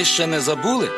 Ви ще не забули?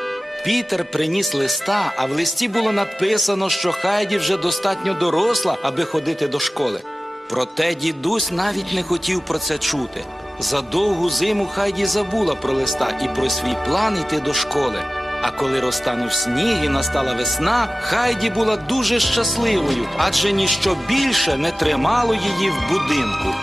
Пітер приніс листа, а в листі було написано, що Хайді вже достатньо доросла, аби ходити до школи. Проте дідусь навіть не хотів про це чути. За довгу зиму Хайді забула про листа і про свій план йти до школи. А коли розтанув сніг і настала весна, Хайді була дуже щасливою, адже ніщо більше не тримало її в будинку.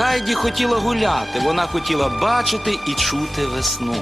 Хайді хотіла гуляти, вона хотіла бачити і чути весну.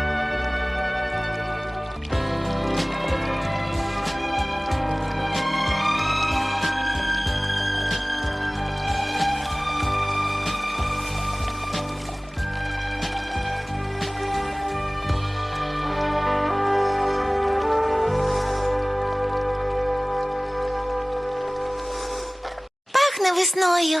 Весною.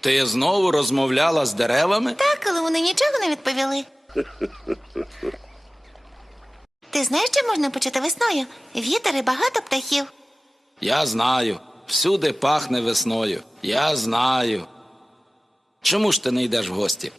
Ти знову розмовляла з деревами? Так, але вони нічого не відповіли. Ти знаєш, що можна почати весною? Вітер і багато птахів. Я знаю. Всюди пахне весною. Я знаю. Чому ж ти не йдеш в гості?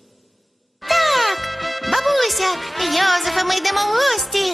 Так, бабуся, Йозефе, ми йдемо в гості.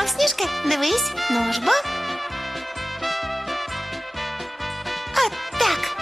Може, сніжки? Дивись, ну ж бо. От так.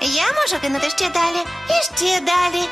Я можу кинути ще далі і ще далі.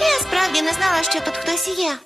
Я справді не знала, що тут хтось є.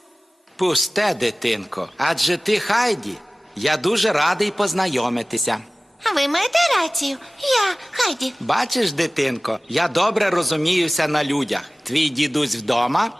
Пусте, дитинко, адже ти Хайді. Я дуже радий познайомитися. А ви маєте рацію. Я Хайді. Бачиш, дитинко, я добре розуміюся на людях. Твій дідусь вдома?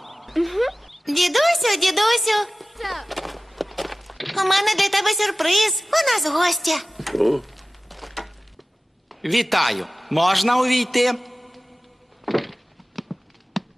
Дідусю, дідусю. У мене для тебе сюрприз. У нас гостя. Вітаю. Можна увійти?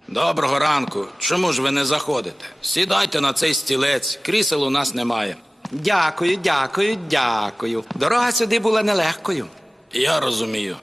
Доброго ранку. Чому ж ви не заходите? Сідайте на цей стілець. Крісел у нас немає. Дякую, дякую, дякую. Дорога сюди була нелегкою. Я розумію.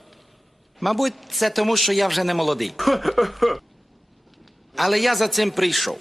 Мабуть, це тому, що я вже не молодий. Але я за цим прийшов.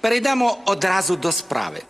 Перейдемо одразу до справи.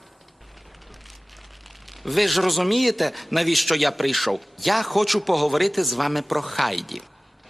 Ви ж розумієте, навіщо я прийшов? Я хочу поговорити з вами про Хайді.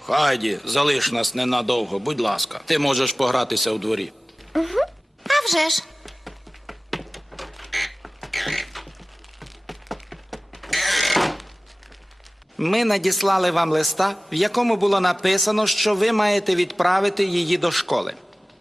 Хайді, залиш нас ненадовго, будь ласка. Ти можеш погратися у дворі. А вже ж. Ми надіслали вам листа, в якому було написано, що ви маєте відправити її до школи.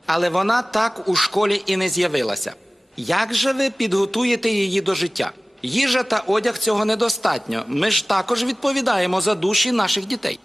Але вона так у школі і не з'явилася. Як же ви підготуєте її до життя? Їжа та одяг цього недостатньо. Ми ж також відповідаємо за душі наших дітей.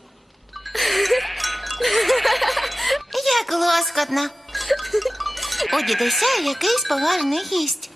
Як лоскотно. У якийсь поважний гість.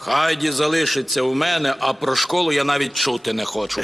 Хайді залишиться у мене, а про школу я навіть чути не хочу.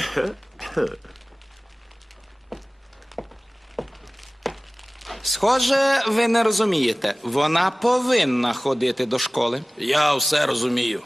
Схоже, ви не розумієте. Вона повинна ходити до школи. Я все розумію.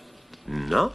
No?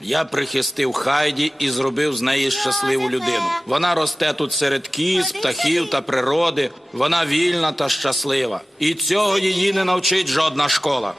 Я прихистив Хайді і зробив з неї щасливу людину. Вона росте тут серед кіз, птахів та природи. Вона вільна та щаслива. І цього її не навчить жодна школа.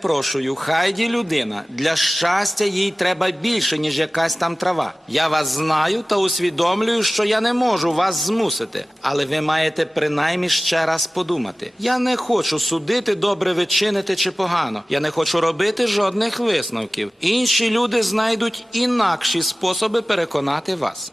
Перепрошую, Хайді людина. Для щастя їй треба більше, ніж якась там трава. Я вас знаю та усвідомлюю, що я не можу вас змусити. Але ви маєте принаймні ще раз подумати. Я не хочу судити, добре ви чините чи погано. Я не хочу робити жодних висновків. Інші люди знайдуть інакші способи переконати вас.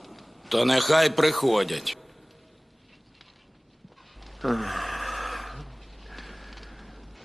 То нехай приходять.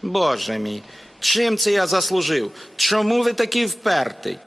Боже мій, чим це я заслужив? Чому ви такий впертий?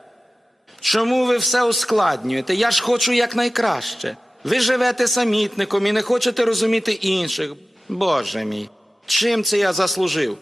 Чому ви все ускладнюєте? Я ж хочу якнайкраще. Ви живете самітником і не хочете розуміти інших. Боже мій, чим це я заслужив?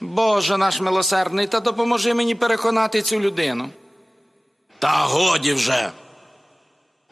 Боже наш милосердний, та допоможи мені переконати цю людину. Та годі вже.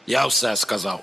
Я все сказав.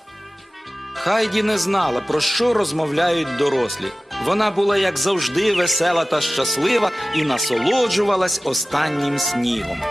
Хайді не знала, про що розмовляють дорослі. Вона була, як завжди, весела та щаслива і насолоджувалась останнім снігом.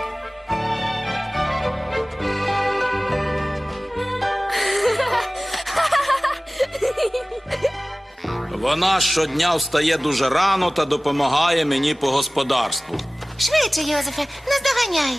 Вона щодня встає дуже рано та допомагає мені по господарству. Швидше, Йозефе, наздоганяй.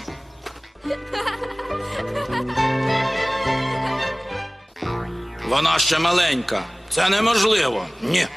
Вона ще маленька. Це неможливо. Ні.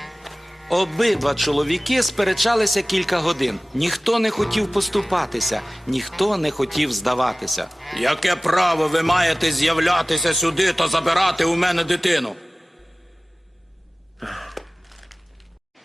Обидва чоловіки сперечалися кілька годин. Ніхто не хотів поступатися, ніхто не хотів здаватися. Яке право ви маєте з'являтися сюди та забирати у мене дитину?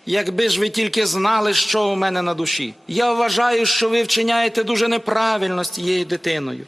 Якби ж ви тільки знали, що у мене на душі. Я вважаю, що ви вчиняєте дуже неправильно з цією дитиною.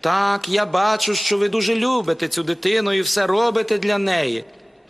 Так, я бачу, що ви дуже любите цю дитину і все робите для неї.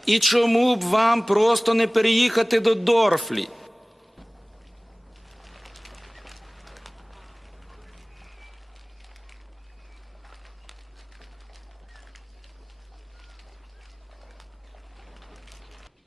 І чому б вам просто не переїхати до Дорфлі?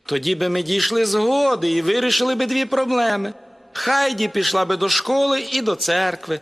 Тоді би ми дійшли згоди і вирішили би дві проблеми. Хайді пішла би до школи і до церкви.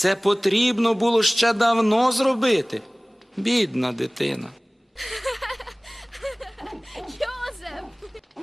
Це потрібно було ще давно зробити. Бідна дитина. Йозеф!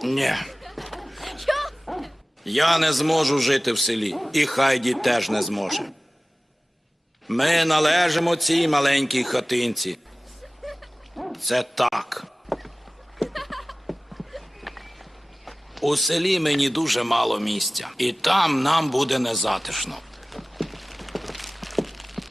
Ні. Я не зможу жити в селі, і Хайді теж не зможе. Ми належимо цій маленькій хатинці. Це так. У селі мені дуже мало місця, і там нам буде незатишно.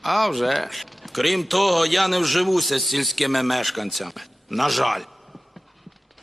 А вже ж. Крім того, я не вживуся з сільськими мешканцями. На жаль.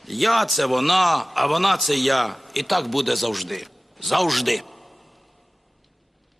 Я це вона, а вона це я. І так буде завжди. Завжди.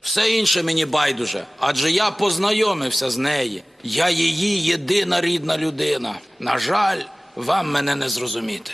Все інше мені байдуже, адже я познайомився з нею. Я її єдина рідна людина. На жаль, вам мене не зрозуміти.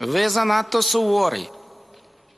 Ви занадто суворий.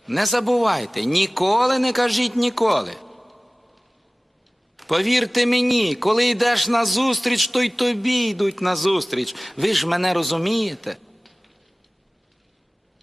Не забувайте, ніколи не кажіть ніколи. Повірте мені, коли йдеш на зустріч, то й тобі йдуть на зустріч. Ви ж мене розумієте.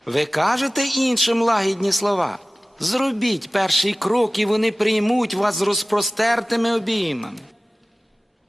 Ви кажете іншим лагідні слова. Зробіть перший крок, і вони приймуть вас з розпростертими обіймами.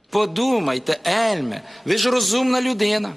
Подумайте, Ельме, ви ж розумна людина.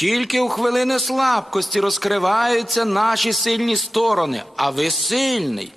Тільки у хвилини слабкості розкриваються наші сильні сторони, а ви сильний.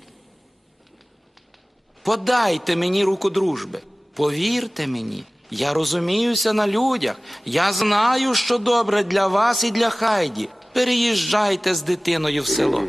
Подайте мені руку дружби. Повірте мені, я розуміюся на людях. Я знаю, що добре для вас і для Хайді. Переїжджайте з дитиною в село.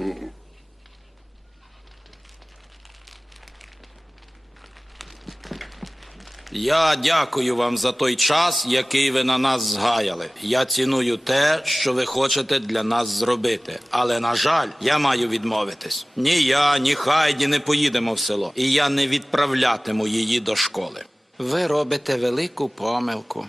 Я дякую вам за той час, який ви на нас згаяли. Я ціную те, що ви хочете для нас зробити. Але, на жаль, я маю відмовитись. Ні я, ні Хайді не поїдемо в село, і я не відправлятиму її до школи. Ви робите велику помилку.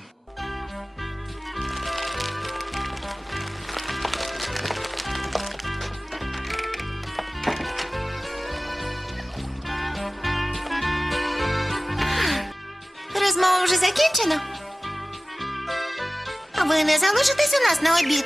Ви не залишитесь у нас на обід?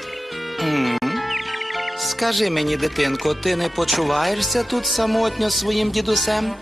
Скажи мені, дитинко, ти не почуваєшся тут самотньо з своїм дідусем?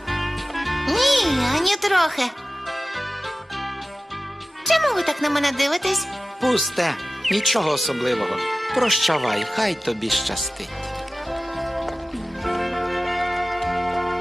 Ні, ані трохи. Чому ви так на мене дивитесь? Пусте, нічого особливого. Прощавай, хай тобі щастить.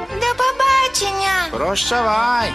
До побачення! Прощавай.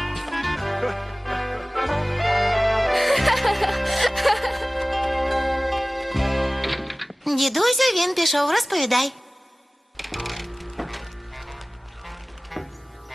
Дідусю, він пішов, розповідай.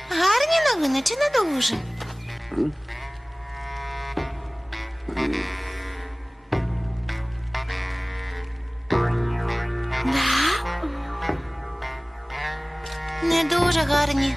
Гарні новини чи не дуже? Не дуже гарні.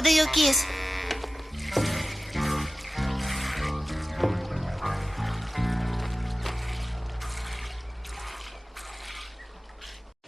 Подаю кіс?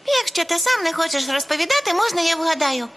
Якщо ти сам не хочеш розповідати, можна я вгадаю.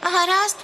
Гаразд.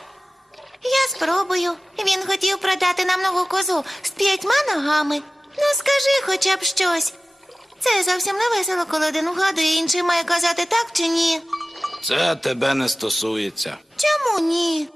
Я спробую. Він хотів продати нам нову козу з п'ятьма ногами. Ну, скажи хоча б щось. Це зовсім не весело, коли один вгадує, інший має казати так чи ні. Це тебе не стосується. Чому ні?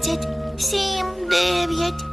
Одинадцять, сім, дев'ять.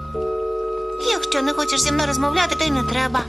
Якщо не хочеш зі мною розмовляти, то й не треба.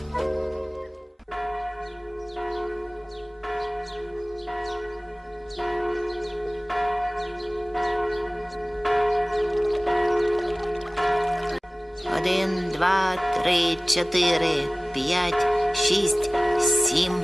Один, два, три, чотири, п'ять, шість, сім.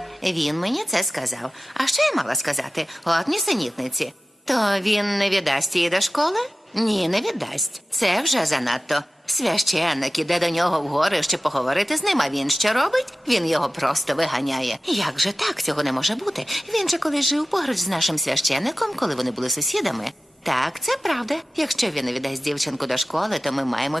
Він мені це сказав. А що я мала сказати? От нісенітниці. То він не віддасть її до школи? Ні, не віддасть. Це вже занадто. Священник іде до нього в гори, щоб поговорити з ним, а він що робить? Він його просто виганяє. Як же так цього не може бути? Він же колись жив поруч з нашим священником, коли вони були сусідами. Так, це правда. Якщо він не віддасть дівчинку до школи, то ми маємо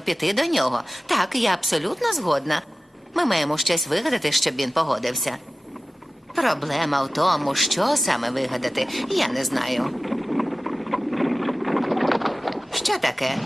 піти до нього. Так, я абсолютно згодна. Ми маємо щось вигадати, щоб він погодився. Проблема в тому, що саме вигадати, я не знаю. Що таке?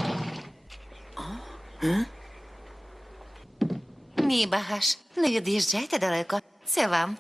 Мій багаж. Не від'їжджайте далеко. Це вам.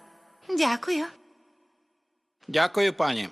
Дякую. Дякую, пані.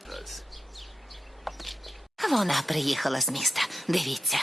Вона приїхала з міста. Дивіться.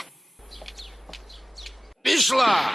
Пішла.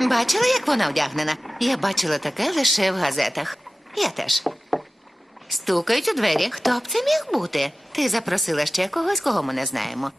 Бачила, як вона одягнена? Я бачила таке лише в газетах. Я теж. Стукають у двері. Хто б це міг бути? Ти запросила ще когось, кого ми не знаємо.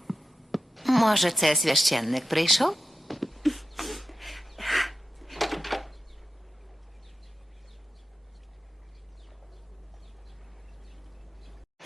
Може, це священник прийшов?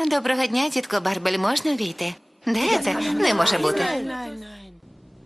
Доброго дня, тітко Барбель, можна війти? Де це? Не може бути.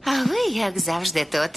А ви, як завжди, тут.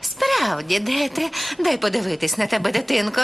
Справді, де ти? Дай подивитись на тебе, дитинко.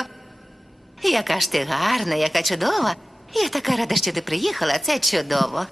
Яка ж ти гарна, яка чудова. Я така рада, що ти приїхала, це чудово.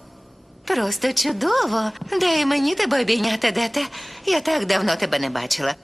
Просто чудово. Дай мені тебе обійняти, де ти. Я так давно тебе не бачила.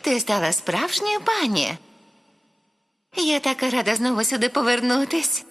Ти стала справжньою пані. Я така рада знову сюди повернутись.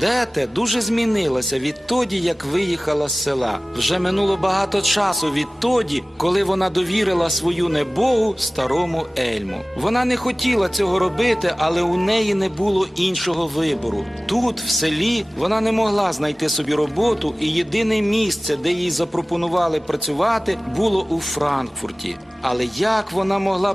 Дете дуже змінилася відтоді, як виїхала з села. Вже минуло багато часу відтоді, коли вона довірила свою небогу старому Ельму. Вона не хотіла цього робити, але у неї не було іншого вибору. Тут, в селі, вона не могла знайти собі роботу, і єдине місце, де їй запропонували працювати, було у Франкфурті. Але як вона могла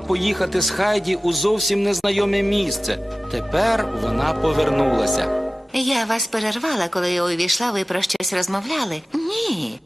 поїхати з Хайді у зовсім незнайоме місце? Тепер вона повернулася. Я вас перервала, коли я увійшла, ви про щось розмовляли? Ні.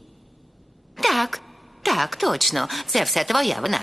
Так, так, точно. Це все твоя вина.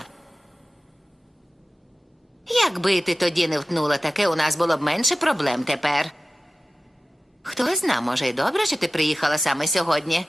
Якби ти тоді не втнула таке, у нас було б менше проблем тепер. Хто зна, може, й добре, що ти приїхала саме сьогодні.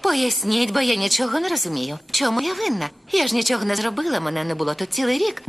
Поясніть, бо я нічого не розумію. Чому я винна? Я ж нічого не зробила, мене не було тут цілий рік.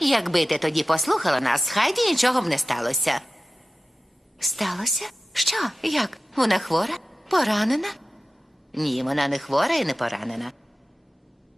Якби ти тоді послухала нас, Хайді нічого б не сталося. Сталося? Що? Як? Вона хвора? Поранена? Ні, вона не хвора і не поранена.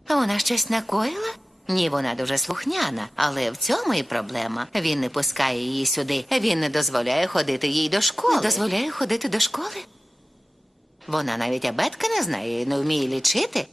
Вона щось накоїла? Ні, вона дуже слухняна, але в цьому і проблема. Він не пускає її сюди. Він не дозволяє ходити їй до школи. Не дозволяє ходити до школи? Вона навіть абетка не знає, і не вміє лічити.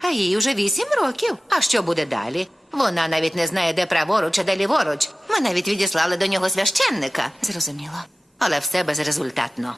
А їй уже вісім років. А що буде далі? Вона навіть не знає, де праворуч, а де ліворуч. Ми навіть відіслали до нього священника. Зрозуміло. Але все безрезультатно.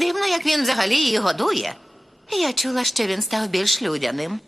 Дивно, як він взагалі її годує. Я чула, що він став більш людяним.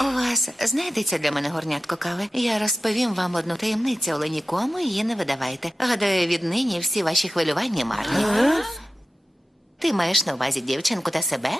У вас знайдеться для мене горнятко кави. Я розповім вам одну таємницю, але нікому її не видавайте. Гадаю, віднині всі ваші хвилювання марні. Ти маєш на увазі дівчинку та себе?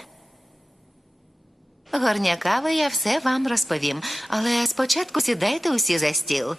Горня кави, я все вам розповім. Але спочатку сідайте усі за стіл.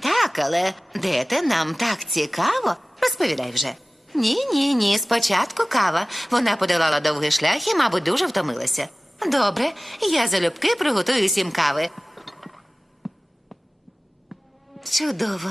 Так, але де нам так цікаво? Розповідай вже. Ні, ні, ні, спочатку кава. Вона подолала довгий шлях і, мабуть, дуже втомилася. Добре, я залюбки приготую сім кави. Чудово.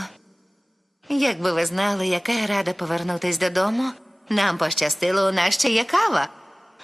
Якби ви знали, яка я рада повернутись додому, нам пощастило, у нас ще є кава.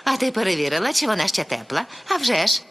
А ти перевірила, чи вона ще тепла? А вже ж.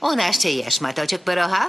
У нас ще є шматочок пирога?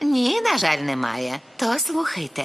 Ні, на жаль, немає. То слухайте.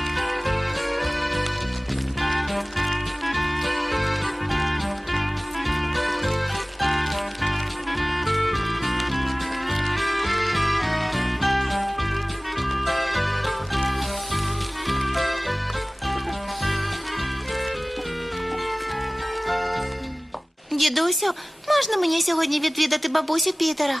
Дідусю, можна мені сьогодні відвідати бабусю Пітера?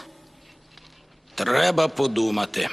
Треба подумати.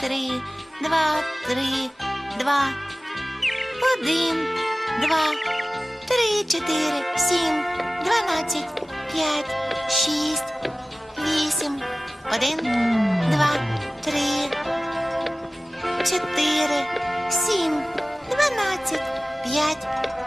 Три, два, три, два. Один, два, три, чотири, сім, дванадцять, п'ять, шість, вісім. Один, два, три, чотири, сім, дванадцять, п'ять,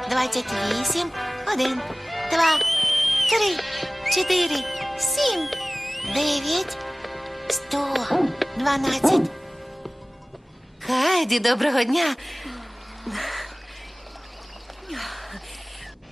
двадцять вісім. Один, два, три, чотири, сім, дев'ять. Сто дванадцять. Хайді, доброго дня.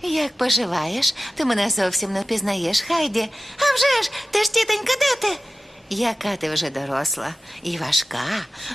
Як поживаєш? Ти мене зовсім не впізнаєш, Хайді. А вже ж, ти ж тітонька, де? Яка ти вже доросла і важка.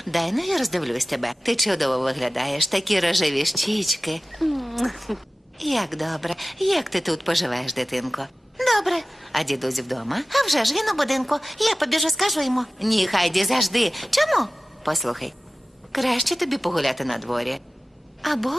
Дай ну я роздивлюсь тебе. Ти чудово виглядаєш, такі рожеві щічки. Як добре. Як ти тут поживаєш, дитинко? Добре. А дідусь вдома? А вже ж він у будинку. Я побіжу, скажу йому. Ні, Хайді, завжди. Чому? Послухай, краще тобі погуляти на дворі. Або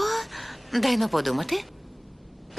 дай ну подумати.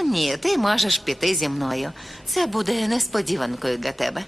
Ні, ти можеш піти зі мною. Це буде несподіванкою для тебе.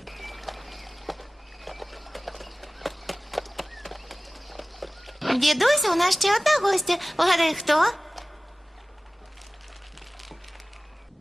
Дідусь, у нас ще одна гостя. Вгадай, хто?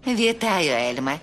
Вітаю, Ельме.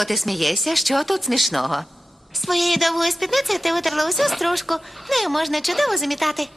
Чого ти смієшся? Що тут смішного? Своєю довгою спідницею ти витерла усю стружку. Нею можна чудово замітати.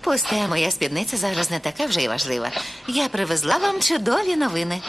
Пусте, моя спідниця зараз не така вже й важлива. Я привезла вам чудові новини.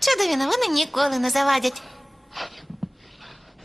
Чудові новини ніколи не завадять.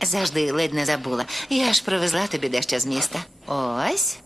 Завжди ледь не забула. Я ж привезла тобі дещо з міста. Ось.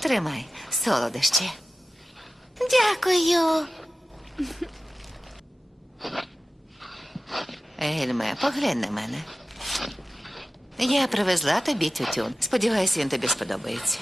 Тримай, солодощі. Дякую. Ельме, поглянь на мене. Я привезла тобі тютюн. Сподіваюсь, він тобі сподобається.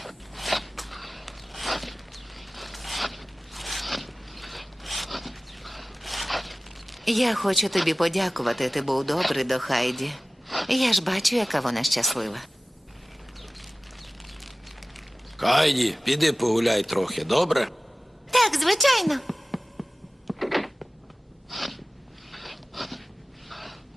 Я хочу тобі подякувати. Ти був добрий до Хайді. Я ж бачу, яка вона щаслива. Хайді, піди погуляй трохи, добре? Так, звичайно.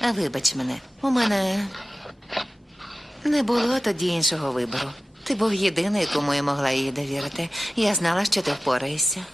А Вибач мене, у мене не було тоді іншого вибору. Ти був єдиний, кому я могла її довірити. Я знала, що ти впораєшся.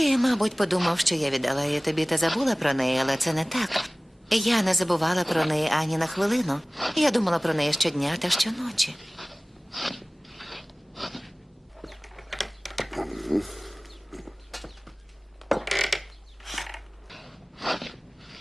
Ти, мабуть, подумав, що я віддала її тобі та забула про неї, але це не так. Я не забувала про неї ані на хвилину. Я думала про неї щодня та щоночі.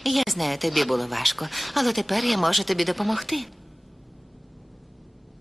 Я знаю, тобі було важко, але тепер я можу тобі допомогти.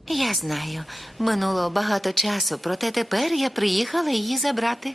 Я знаю, минуло багато часу, проте тепер я приїхала її забрати.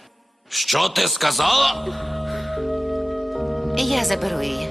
Що ти сказала? Я заберу її.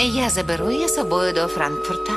Я заберу її з собою до Франкфурта.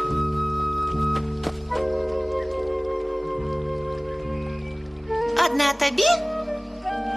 Одна тобі,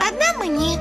одна мені.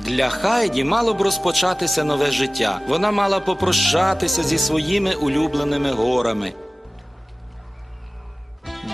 Для Хайді мало б розпочатися нове життя. Вона мала попрощатися зі своїми улюбленими горами.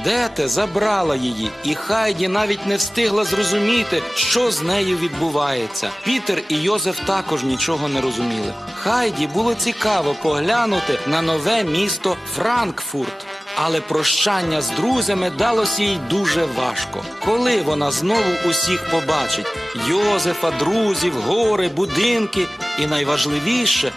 Дете забрала її, і Хайді навіть не встигла зрозуміти, що з нею відбувається. Пітер і Йозеф також нічого не розуміли. Хайді було цікаво поглянути на нове місто Франкфурт. Але прощання з друзями далося їй дуже важко. Коли вона знову усіх побачить Йозефа, друзів, гори, будинки, і найважливіше,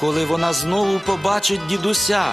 коли вона знову побачить дідуся.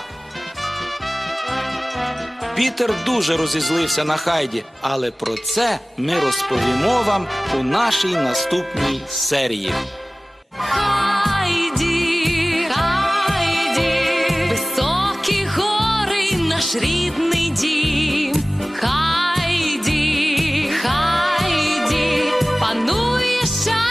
Пітер дуже розізлився на Хайді, але про це ми розповімо вам у нашій наступній серії.